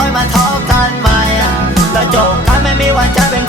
ค่อยมาทบกันใหม่แล้วจบกันไม่มีวันจะเป็น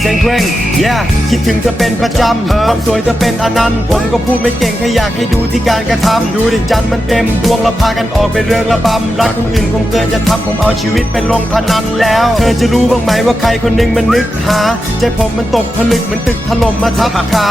เสียงเพลง yeah คิดถึงเธอเป็นประจำความสวยเธอเป็นอนันต์ผมก็พูดไม่เก่งแค่อยากให้ดูที่การกระทำดูดิจันทร์มันเต็มดวงเราพากันออกไปเรื่องระบำรักคนอื่นคงเกินจะทำผมเอาชีวิตเป็นลงพนันแล้ว เธอจะรู้บ้างไหมว่าใครคนหนึ่งมันนึกหา ใจผมมันตกผลึกเหมือนตึกถล่มมาทับขา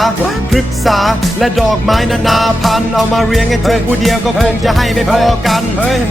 พฤกษาและดอกไม้นานาพันธุ์เอามาเรียงให้เธอผู้เดียวก็คงจะให้ไม่พอกัน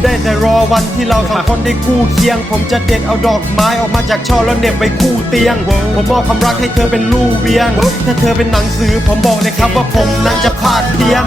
ได้แต่รอวันที่เราสองคนได้คู่เคียง ผมจะเด็ดเอาดอกไม้ออกมาจากช่อแล้วเหน็บไว้คู่เตียง ผมมอบความรักให้เธอเป็นลู่เวียง ถ้าเธอเป็นหนังสือผมบอกเลยครับว่าผมนั้นจะพลาดเพียง